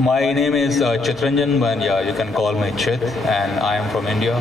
My name is uh, Chitranjan, but yeah, you can call me Chit, and I am from India.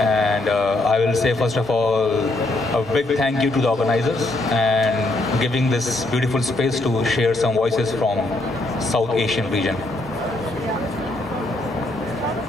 And uh, I will say, first of all, a big thank you to the organizers and giving this beautiful space to share some voices from South Asian region.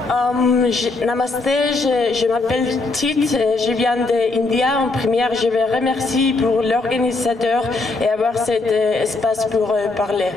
Um, je- namasté, je, je m'appelle Tit, euh, je viens d'India. En première, je vais remercier pour l'organisateur et avoir cet euh, espace pour euh, parler.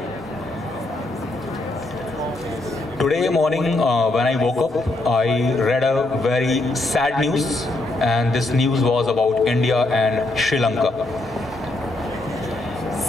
Today morning, uh, when I woke up, I read a very sad news, and this news was about India and Sri Lanka.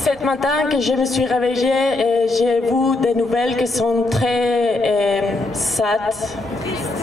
Cet matin, que je me suis réveillée, euh, j'ai vu des nouvelles qui sont très euh, sad,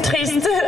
tristes.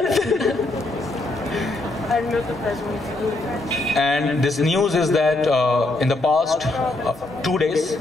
And this news is that uh, in the past uh, two days,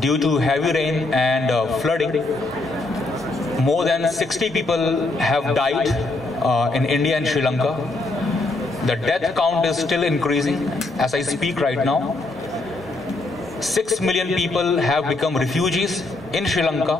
due to heavy rain and uh, flooding, more than 60 people have died uh, in India and Sri Lanka. The death count is still increasing as I speak right now. 6 million people have become refugees in Sri Lanka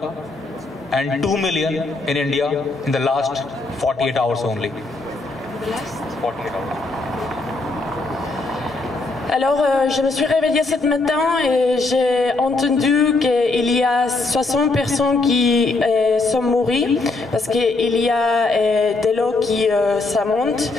and 2 million in India in the last 48 hours only. 48 hours. Alors, euh, je me suis réveillée ce matin et j'ai entendu qu'il y a 60 personnes qui euh, sont mortes parce qu'il y a euh, de l'eau qui euh, ça monte.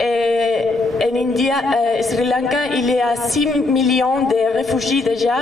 Et en India, Sri Lanka, il y a 6 millions de réfugiés déjà.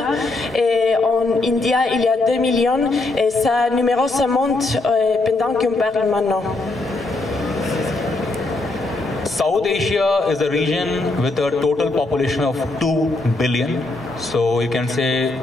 Et en India, il y a 2 millions. Et ça numéro, ça monte euh, pendant qu'on parle maintenant. South Asia is a region with a total population of 2 billion. So you can say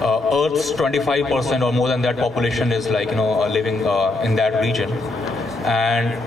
uh, Earth's 25% or more than that population is like, you know, uh, living uh, in that region. And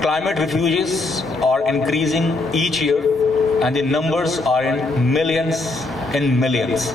climate refugees are increasing each year and the numbers are in millions and millions.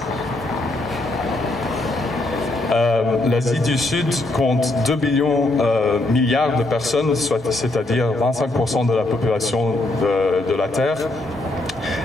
Euh, L'Asie du Sud compte 2 billions euh, milliards de personnes, c'est-à-dire 25% de la population de, la Terre.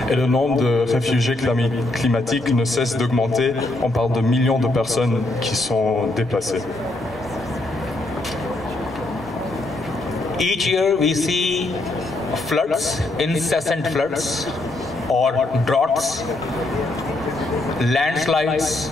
Et le nombre de réfugiés climatiques ne cesse d'augmenter. On parle de millions de personnes qui sont déplacées. Each year we see floods, incessant floods, or droughts, landslides,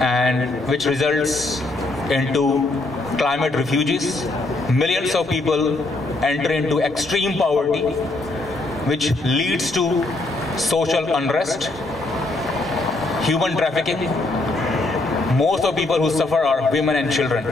and which results into climate refugees. Millions of people enter into extreme poverty, which leads to social unrest, human trafficking. Most of people who suffer are women and children.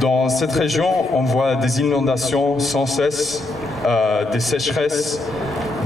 Dans cette région, on voit des inondations sans cesse, euh, des sécheresses,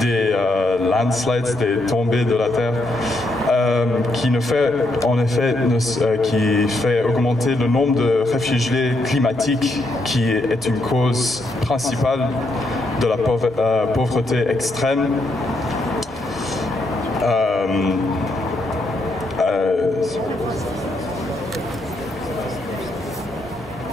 des euh, landslides, des tombées de la terre, euh, qui ne fait, en effet, euh, qui fait augmenter le nombre de réfugiés climatiques, qui est une cause principale de la pauv- pauvreté extrême.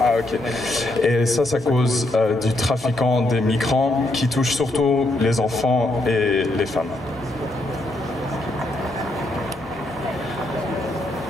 Ah ok. Et ça, ça cause euh, du trafiquant des migrants qui touche surtout les enfants et les femmes.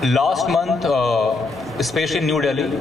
Last month, uh, especially in New Delhi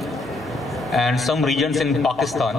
and some regions in Pakistan,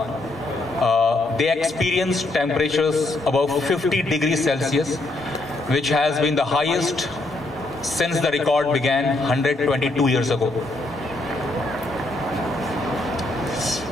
uh, they experienced temperatures above 50 degrees Celsius, which has been the highest since the record began 122 years ago.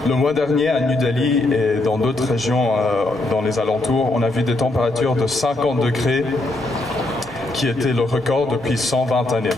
Le mois dernier, à New Delhi et dans d'autres régions euh, dans les alentours, on a vu des températures de 50 degrés qui étaient le record depuis 120 années.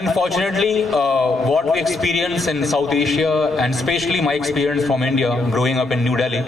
Unfortunately, uh, what we experience in South Asia, and especially my experience from India, growing up in New Delhi,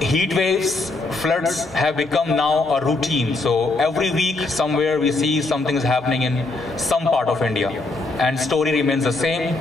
heat waves, floods have become now a routine. So every week, somewhere we see something is happening in some part of India, and story remains the same.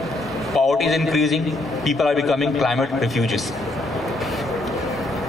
Poverty is increasing. People are becoming climate refugees.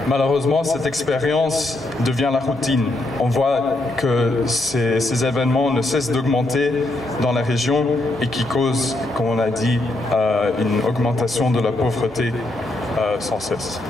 Malheureusement, cette expérience devient la routine. On voit que ces, ces événements ne cessent d'augmenter dans la région et qui causent, comme on a dit, euh, une augmentation de la pauvreté euh, sans cesse.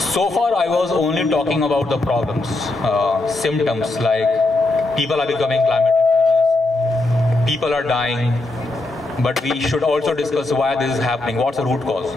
So far, I was only talking about the problems, uh, symptoms like people are becoming climate refugees, people are dying, but we should also discuss why this is happening, what's the root cause.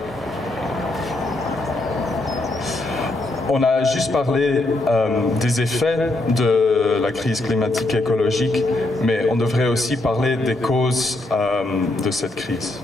On a juste parlé euh, des effets de la crise climatique et écologique, mais on devrait aussi parler des causes euh, de cette crise.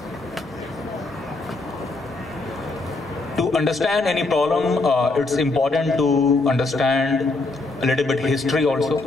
Understand any problem, uh, it's important to understand a little bit history also.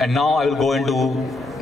And now I will go into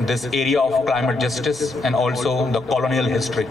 this area of climate justice and also the colonial history.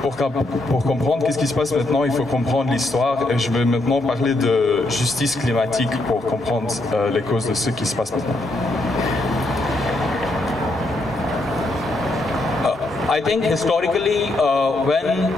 Pour, pour comprendre qu'est-ce qui se passe maintenant, il faut comprendre l'histoire et je vais maintenant parler de justice climatique pour comprendre euh, les causes de ce qui se passe maintenant. Uh, I think historically, uh, when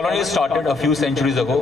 colonies started a few centuries ago,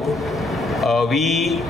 uh, we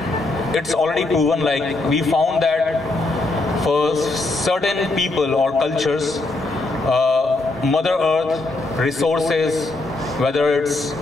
it's already proven like we found that for certain people or cultures, uh, Mother Earth resources, whether it's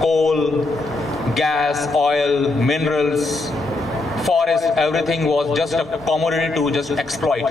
coal, gas, oil, minerals, forest, everything was just a commodity to just exploit.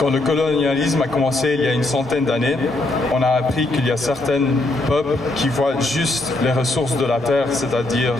Quand le colonialisme a commencé il y a une centaine d'années, on a appris qu'il y a certains peuples qui voient juste les ressources de la terre, c'est-à-dire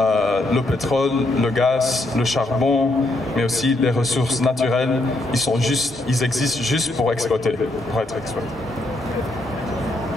euh, le pétrole, le gaz, le charbon, mais aussi les ressources naturelles. Ils sont juste, ils existent juste pour exploiter, pour être exploités.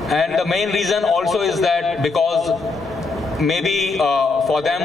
And the main reason also is that because maybe uh, for them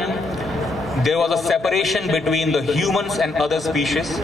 there was a separation between the humans and other species.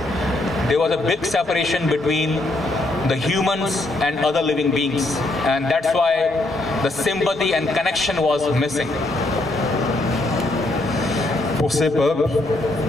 There was a big separation between the humans and other living beings. And that's why the sympathy and connection was missing. Pour ces peuples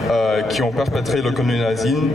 euh, qui ont perpétré le colonialisme,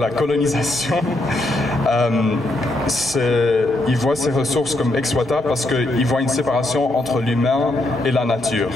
la colonisation, euh, ils voient ces ressources comme exploitables parce qu'ils voient une séparation entre l'humain et la nature.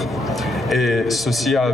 Et ceci a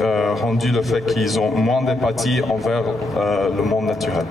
euh, rendu le fait qu'ils ont moins d'empathie envers le monde naturel.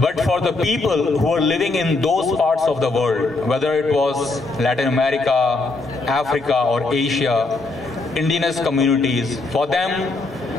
But for the people who are living in those parts of the world, whether it was Latin America, Africa, or Asia, indigenous communities, for them,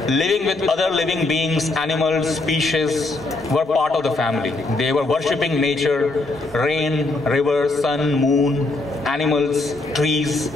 living with other living beings, animals, species, were part of the family. They were worshipping nature, rain, river, sun, moon, animals, trees,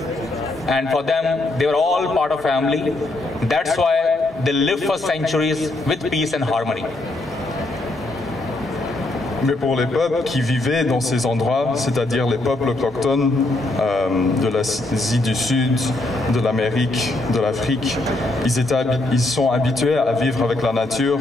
and for them, they were all part of family. That's why they lived for centuries with peace and harmony. Mais pour les peuples qui vivaient dans ces endroits, c'est-à-dire les peuples autochtones euh, de l'Asie du Sud, de l'Amérique, de l'Afrique, ils, sont habitués à vivre avec la nature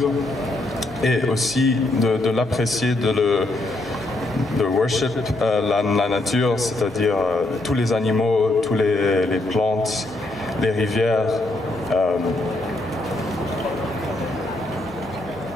et aussi de, l'apprécier, de le worship euh, la, nature, c'est-à-dire euh, tous les animaux, tous les, les plantes, les rivières.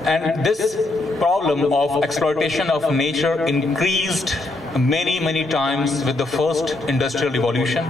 And this problem of exploitation of nature increased many, many times with the first industrial revolution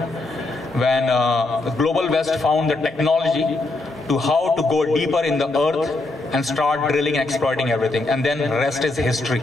when uh, the global west found the technology to how to go deeper in the earth and start drilling and exploiting everything. And then rest is history.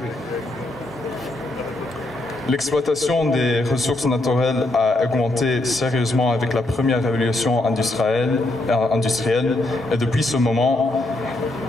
L'exploitation des ressources naturelles a augmenté sérieusement avec la première révolution industrielle, euh, industrielle et depuis ce moment,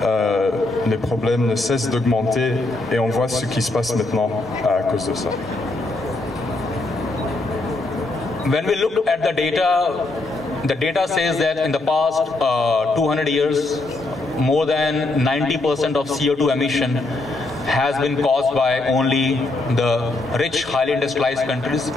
euh, les problèmes ne cessent d'augmenter et on voit ce qui se passe maintenant à cause de ça. When we look at the data, the data says that in the past uh, 200 years, more than 90% of CO2 emission has been caused by only the rich, highly industrialized countries,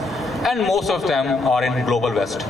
and most of them are in global west.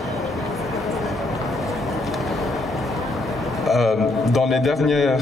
Euh, dans les dernières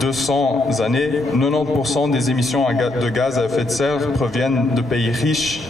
200 années, 90% des émissions de gaz à effet de serre proviennent de pays riches,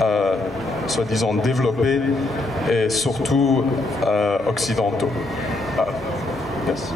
euh, soi-disant développés, et surtout euh, occidentaux. Yes.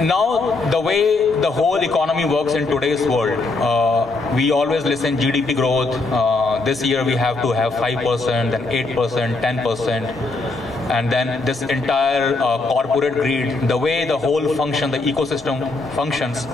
Now the way the whole economy works in today's world, uh, we always listen GDP growth. Uh, this year we have to have 5%, then 8%, 10% and then this entire uh, corporate greed, the way the whole function, the ecosystem functions.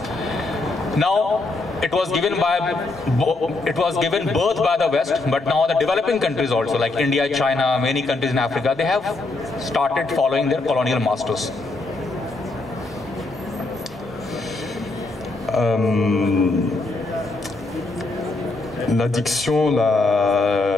Now, it was given by it was given birth by the West, but now the developing countries also, like India, China, many countries in Africa, they have started following their colonial masters. L'addiction, la-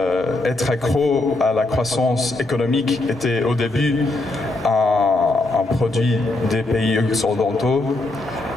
être accro à la croissance économique était au début un, produit des pays occidentaux,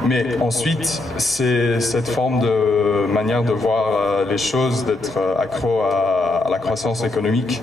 mais ensuite cette forme de manière de voir euh, les choses, d'être euh, accro à, la croissance économique,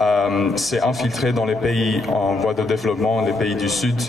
euh, s'est infiltré dans les pays en voie de développement, les pays du Sud,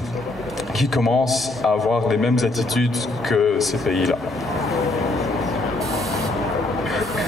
qui commencent à avoir les mêmes attitudes que ces pays-là.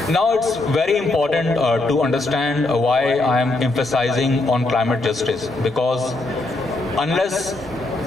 Now it's very important uh, to understand why I am emphasizing on climate justice because unless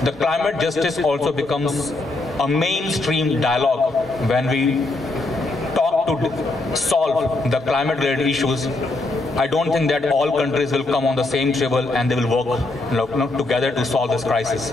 the climate justice also becomes a mainstream dialogue when we talk to solve the climate related issues, I don't think that all countries will come on the same table and they will work you know, together to solve this crisis.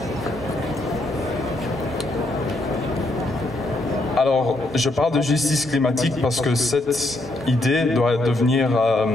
Alors, je parle de justice climatique parce que cette idée doit devenir euh,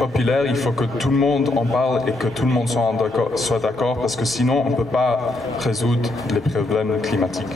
populaire. Il faut que tout le monde en parle et que tout le monde soit d'accord parce que sinon, on ne peut pas résoudre les problèmes climatiques.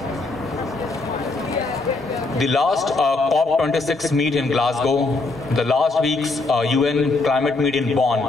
The last uh, COP26 meet in Glasgow, the last week's uh, UN climate meet in Bonn,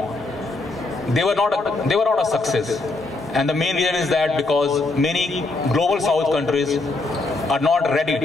they were not a, they were not a success, and the main reason is that because many global South countries are not ready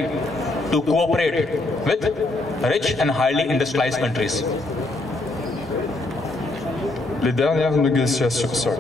to cooperate with rich and highly industrialized countries. Les dernières négociations, sorry.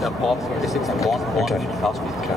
The COP26 in Bonn, Bonn Okay. meet last week.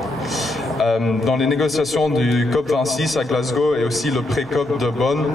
Euh, dans les négociations du COP26 à Glasgow et aussi le pré-COP de Bonn,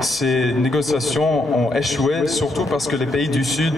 ces négociations ont échoué, surtout parce que les pays du Sud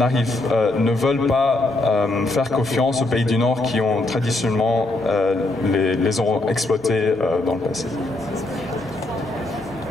euh, ne veulent pas euh, faire confiance aux pays du Nord qui ont traditionnellement euh, les, les ont exploités euh, dans le passé.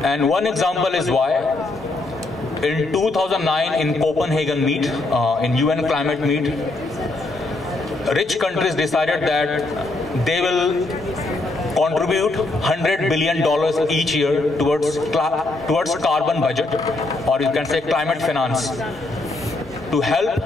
And one example is why in 2009 in Copenhagen meet, uh, in UN climate meet, rich countries decided that they will contribute 100 billion dollars each year towards towards carbon budget or you can say climate finance to help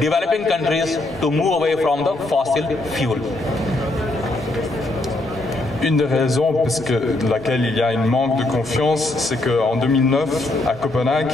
developing countries to move away from the fossil fuel. Une des raisons pour laquelle il y a une manque de confiance, c'est qu'en 2009, à Copenhague,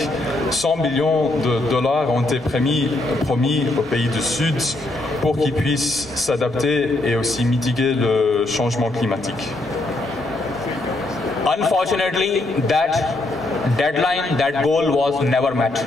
100 millions de dollars ont été promis, promis aux pays du Sud pour qu'ils puissent s'adapter et aussi mitiguer le changement climatique. Unfortunately, that deadline, that goal was never met.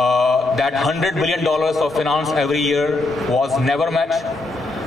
Uh, that $100 billion of finance every year was never met.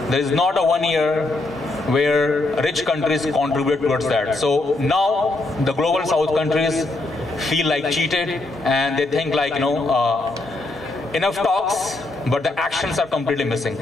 There is not a one year where rich countries contribute towards that. So now the global south countries feel like cheated and they think like, you know, uh, enough talks, but the actions are completely missing.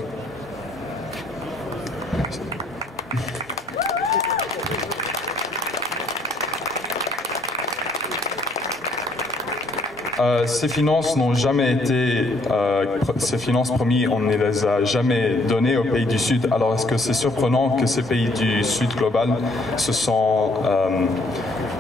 Euh, ces finances n'ont jamais été, euh, ces finances promis, on ne les a jamais données aux pays du Sud. Alors est-ce que c'est surprenant que ces pays du Sud global se sont, euh,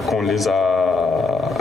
qu'on les a,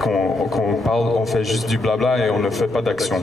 qu'on parle, on fait juste du blabla et on ne fait pas d'action?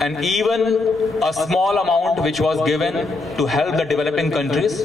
And even a small amount which was given to help the developing countries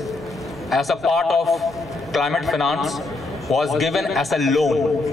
as a part of climate finance was given as a loan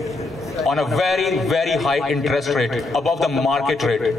on a very, very high interest rate, above the market rate.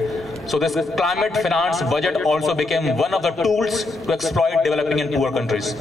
So this climate finance budget also became one of the tools to exploit developing and poor countries.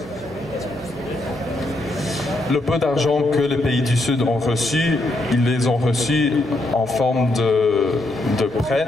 Le peu d'argent que les pays du Sud ont reçu, ils les ont reçus en forme de, de prêts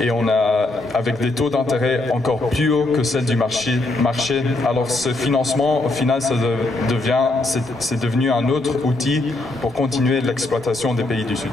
et on a avec des taux d'intérêt encore plus hauts que celles du marché. marché. Alors ce financement, au final, ça de- devient, c'est c'est devenu un autre outil pour continuer l'exploitation des pays du Sud.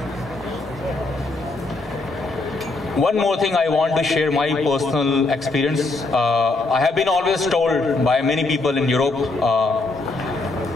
One more thing I want to share my personal experience. Uh, I have been always told by many people in Europe, uh,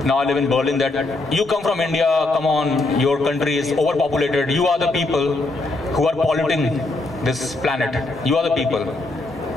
now I live in Berlin, that you come from India, come on, your country is overpopulated, you are the people who are polluting this planet. You are the people.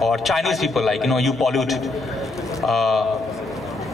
Or Chinese people, like, you know, you pollute. Uh,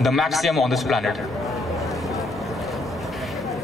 the maximum on this planet.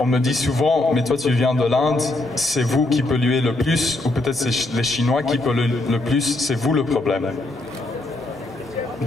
On me dit souvent, mais toi tu viens de l'Inde, c'est vous qui polluez le plus, ou peut-être c'est les Chinois qui polluent le plus, c'est vous le problème.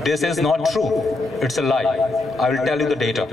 This is not true. It's a lie. I will tell you the data.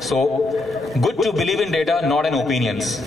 So, good to believe in data, not in opinions.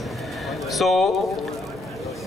So,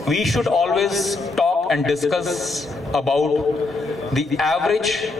we should always talk and discuss about the average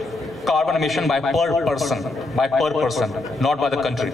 carbon emission by per person, by per person, not by the country.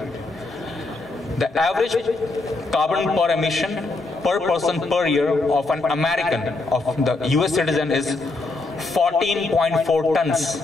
The average carbon per emission per person per year of an American, of the US citizen is 14.4 tons.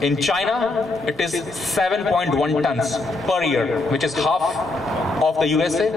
In China, it is 7.1 tons per year, which is half of the USA.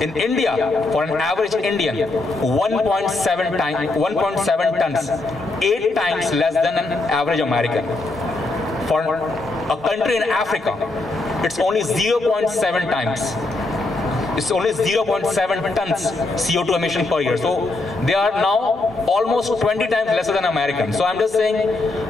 In India, for an average Indian, 1.7 times, 1.7 tons, eight times less than an average American. For a country in Africa, it's only 0.7 times. It's only 0.7 tons CO2 emission per year. So they are now almost 20 times lesser than Americans. So I'm just saying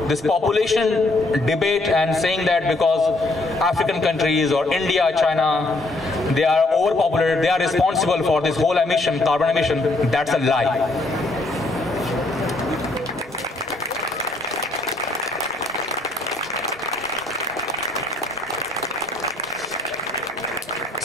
this population debate and saying that because African countries or India, China, they are overpopulated, they are responsible for this whole emission, carbon emission, that's a lie.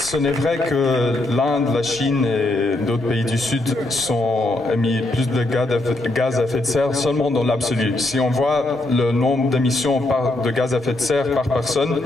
Ce n'est vrai que l'Inde, la Chine et d'autres pays du Sud sont émis plus de gaz à effet de serre seulement dans l'absolu. Si on voit le nombre d'émissions de gaz à effet de serre par personne,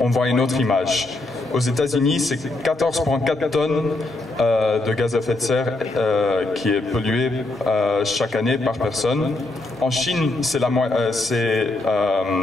on voit une autre image. Aux États-Unis, c'est 14,4 tonnes euh, de gaz à effet de serre euh, qui est pollué euh, chaque année par personne. En Chine, c'est la,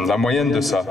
la moyenne de ça.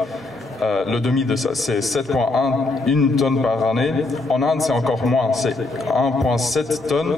Euh, le demi de ça, c'est 7,1 une tonne par année. En Inde, c'est encore moins, c'est 1,7 tonnes.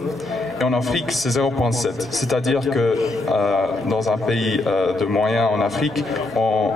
Et en Afrique, c'est 0,7. C'est-à-dire que euh, dans un pays euh, de moyens en Afrique, on,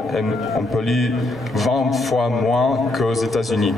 pollue 20 fois moins qu'aux États-Unis.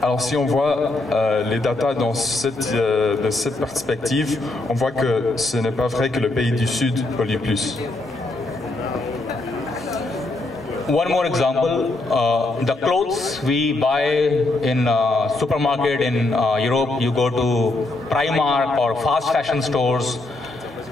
Alors si on voit les datas dans de cette perspective, on voit que ce n'est pas vrai que le pays du Sud pollue plus. One more example, uh, the clothes we buy in uh, supermarket in uh, Europe, you go to Primark or fast fashion stores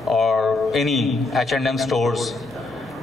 or any H&M stores,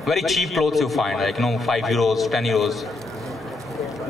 very cheap clothes you find, like you know, 5 euros, 10 euros.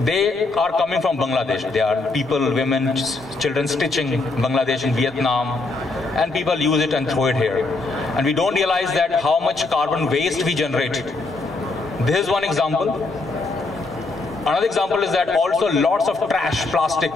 They are coming from Bangladesh. They are people, women, children stitching Bangladesh in Vietnam, and people use it and throw it here. And we don't realize that how much carbon waste we generate this is one example. Another example is that also lots of trash, plastic,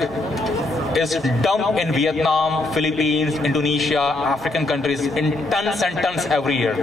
is dumped in Vietnam, Philippines, Indonesia, African countries in tons and tons every year.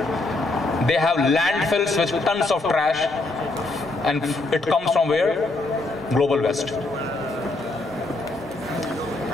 They have landfills with tons of trash, and it comes from where? Global West.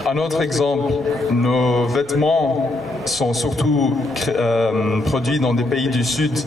Un autre exemple, nos vêtements sont surtout euh, produits dans des pays du Sud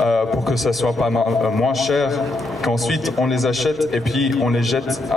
Euh, pour que ça soit pas euh, moins cher, qu'ensuite on les achète et puis on les jette euh,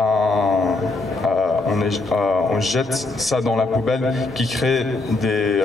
on, jette ça dans la poubelle qui crée des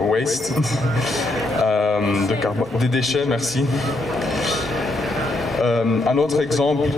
waste, de des déchets, merci. un autre exemple,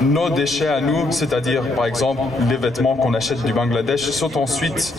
nos déchets à nous, c'est-à-dire par exemple les vêtements qu'on achète du Bangladesh, sont ensuite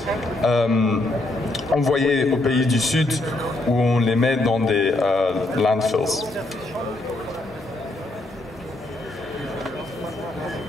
envoyés aux pays du Sud où on les met dans des euh, landfills.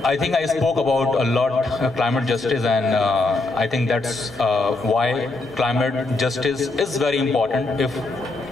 I think I spoke about a lot climate justice, and uh, I think that's uh, why climate justice is very important if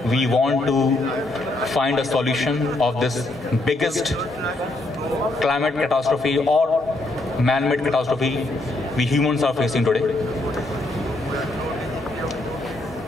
we want to find a solution of this biggest climate catastrophe or man-made catastrophe we humans are facing today.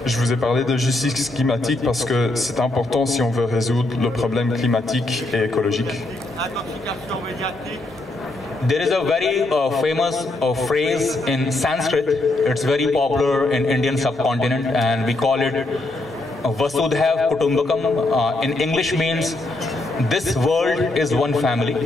Je vous ai parlé de justice climatique parce que c'est important si on veut résoudre le problème climatique et écologique. There is a very uh, famous uh, phrase in Sanskrit. It's very popular in Indian subcontinent, and we call it uh, Vasudhaiv Kutumbakam. Uh, in English means this world is one family.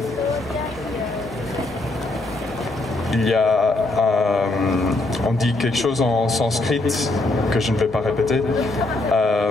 Il y a euh, on dit quelque chose en sanskrit que je ne vais pas répéter, euh,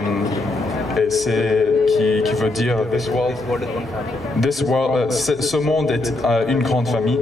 et c'est qui, veut dire this world, this world, euh, ce ce monde est euh, une grande famille.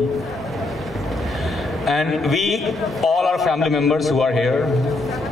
And we, all our family members who are here,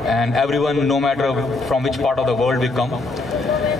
and everyone, no matter from which part of the world we come,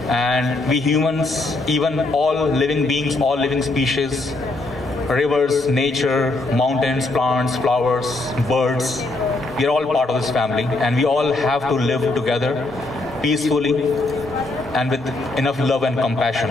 and we humans, even all living beings, all living species, rivers, nature, mountains, plants, flowers, birds, we are all part of this family, and we all have to live together peacefully and with enough love and compassion.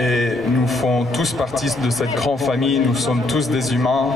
Et nous faisons tous partie de cette grande famille, nous sommes tous des humains.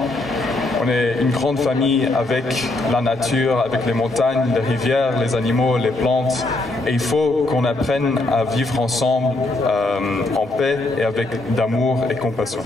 On est une grande famille avec la nature, avec les montagnes, les rivières, les animaux, les plantes. Et il faut qu'on apprenne à vivre ensemble euh, en paix et avec d'amour et compassion.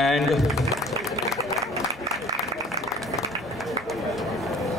and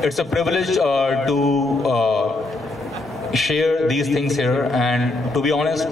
it's a privilege uh, to uh, share these things here and to be honest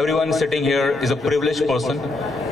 everyone sitting here is a privileged person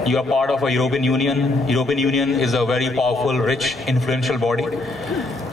you are part of a european union european union is a very powerful rich influential body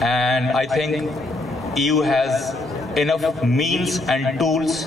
and i think eu has enough means and tools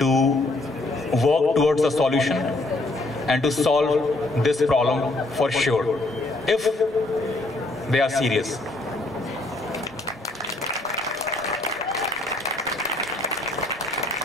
to work towards a solution and to solve this problem for sure if they are serious.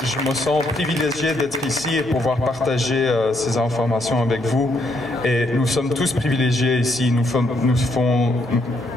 Je me sens privilégié d'être ici et pouvoir partager euh, ces informations avec vous. Et nous sommes tous privilégiés ici. Nous, nous faisons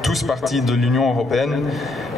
tous partie de l'Union européenne,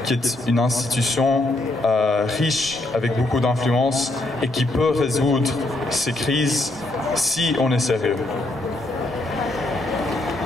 qui est une institution euh, riche avec beaucoup d'influence et qui peut résoudre ces crises si on est sérieux.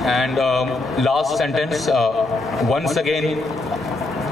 And um, last sentence, uh, once again,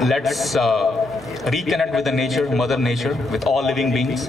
let's uh, reconnect with the nature, Mother Nature, with all living beings,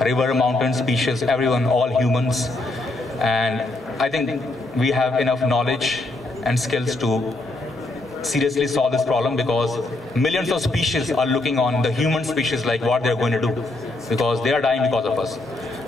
river, mountain, species, everyone, all humans. And I think we have enough knowledge and skills to seriously solve this problem because millions of species are looking on the human species like what they're going to do because they are dying because of us.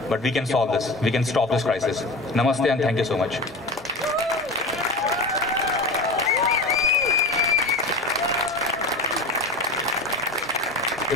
But we can solve this. We can stop this crisis. Namaste and thank you so much.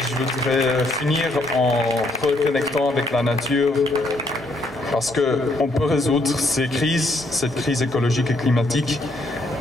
Je voudrais finir en reconnectant avec la nature parce qu'on peut résoudre ces crises, cette crise écologique et climatique,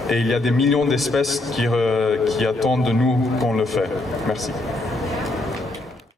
et il y a des millions d'espèces qui, re- qui attendent de nous qu'on le fait. Merci.